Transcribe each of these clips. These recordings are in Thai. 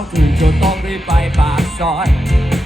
องถึงจนต้องรีบไปปากซอย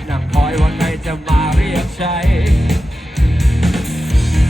นั่งคอยวันไหนจะมาเรียกใช้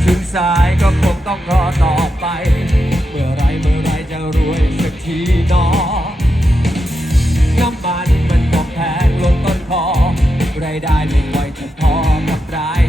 ถึงสายก็คงต้องรอต่อไป เมื่อไรเมื่อไรจะรวยสักทีนอน้ำมันมันก็แพงลงต้นคอรายได้ไม่ไหวจะพอกับราย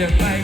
your face.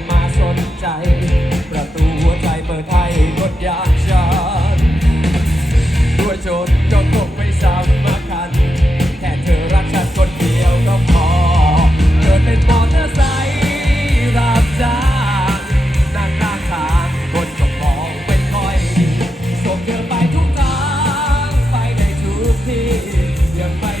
Yeah, bye.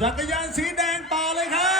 จักรยานสีแดงต่อเลยครับ